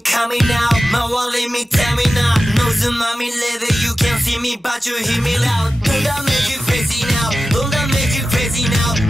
coming out Mawali me, tell me now Nose mommy it. you can't see me But you hear me loud. Don't that make you crazy now? Don't that make you crazy now?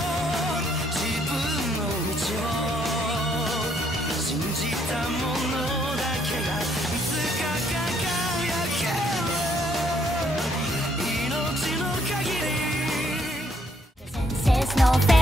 の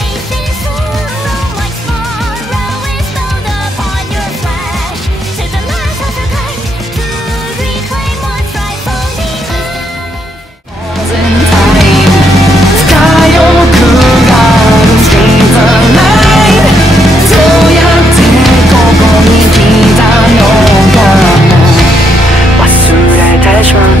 judgment.